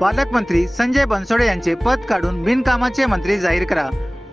पालकमंत्री संजय बनसोडे यांचे पद काढून बिनकामाचे मंत्री जाहीर करा.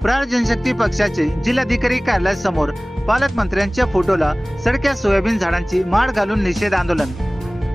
प्राण जनशक्ती पक्षाचे जिल्हाधिकारी कार्यालयासमोर पालकमंत्र्यांच्या फोटोला सडक्या सोयाबीन झाडांची माळ घालून निषेध आंदोलन.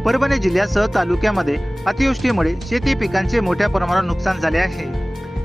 परभणी जिल्ह्यासह तालुक्यामध्ये अतिवृष्टीमुळे शेती पिकांचे मोठ्या प्रमाणावर नुकसान झाले आहे.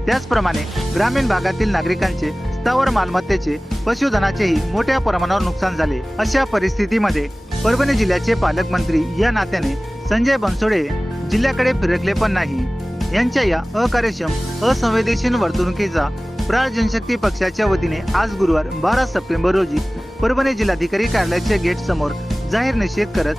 त्याचप्रमाणे ग्रामीण भागातील नागरिकांचे स्थावर मालमत्तेचे पशुधनाचेही मोठ्या प्रमाणावर नुकसान झाले. अशा परिस्थितीमध्ये परभणी जिल्ह्याचे पालकमंत्री या नात्याने संजय बनसोडे जिल्ह्याकडे फिरकले पण नाही. यांच्या या अकार्यक्षम असंवेदनशील वर्तणुकीचा प्राळ जनशक्ती पक्षाच्या वतीने आज गुरुवार बारा सप्टेंबर रोजी परभणी जिल्हाधिकारी कार्यालयाच्या गेट समोर जाहीर निषेध करत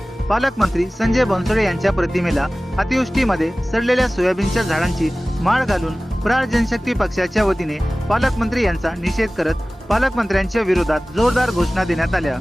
पालकमंत्री संजय बनसोडे यांच्या प्रतिमेला अतिवृष्टीमध्ये सडलेल्या सोयाबीनच्या झाडांची माळ घालून प्राळ जनशक्ती पक्षाच्या वतीने पालकमंत्री यांचा निषेध करत पालकमंत्र्यांच्या विरोधात जोरदार घोषणा देण्यात आल्या.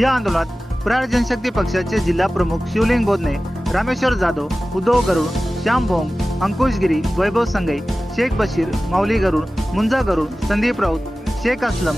या आंदोलनात प्राळ जनशक्ती पक्षाचे जिल्हा प्रमुख शिवलिंग बोधने रामेश्वर जाधव उद्धव गरुड श्याम भोंग अंकुश गिरी वैभव संगई शेख बशीर माऊली गरुड मुंजा गरुड संदीप राऊत शेख असलम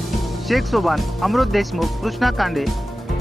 शेख सोबान अमृत देशमुख कृष्णा कांडे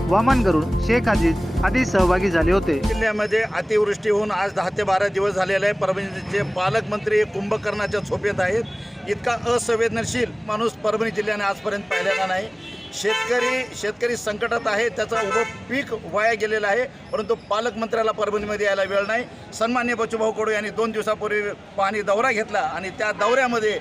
वामन गरुड शेख अजीज आदी सहभागी झाले होते. जिल्ह्यामध्ये अतिवृष्टी होऊन आज दहा ते बारा दिवस झालेले आहे. परभणीचे पालकमंत्री कुंभकर्णाच्या झोपेत आहेत. इतका असंवेदनशील माणूस परभणी जिल्ह्याने आजपर्यंत पाहिलेला नाही. शेतकरी शेतकरी संकटात आहे त्याचं उभं पीक वाया गेलेलं आहे परंतु पालकमंत्र्याला परभणीमध्ये यायला वेळ नाही. सन्मान्य बचूभाऊ कडू यांनी दोन दिवसापूर्वी पाणी दौरा घेतला आणि त्या दौऱ्यामध्ये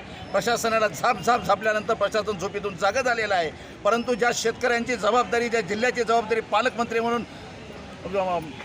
प्रशासनाला झाप झाप झापल्यानंतर प्रशासन झोपेतून जागा झालेलं आहे. परंतु ज्या शेतकऱ्यांची जबाबदारी ज्या जिल्ह्याची जबाबदारी पालकमंत्री म्हणून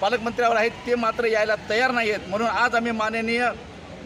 पालकमंत्र्यावर आहेत ते मात्र यायला तयार नाही आहेत म्हणून आज आम्ही माननीय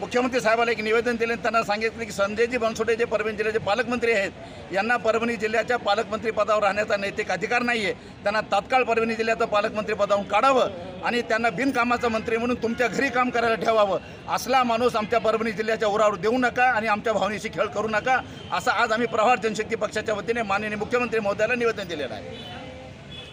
मुख्यमंत्री साहेबाला एक निवेदन दिले त्यांना सांगितले की संजयजी बनसोडे जे परभणी जिल्ह्याचे पालकमंत्री आहेत. यांना परभणी जिल्ह्याच्या पालकमंत्री पदावर राहण्याचा नैतिक अधिकार नाही आहे त्यांना तात्काळ परभणी जिल्ह्याचं पालकमंत्री पदावरून काढावं आणि त्यांना बिनकामाचं मंत्री म्हणून तुमच्या घरी काम करायला ठेवावं. असला माणूस आमच्या परभणी जिल्ह्याच्या उरावर देऊ नका आणि आमच्या भावनेशी खेळ करू नका असं आज आम्ही प्रहार जनशक्ती पक्षाच्या वतीने माननीय मुख्यमंत्री महोदयाला निवेदन दिलेलं आहे.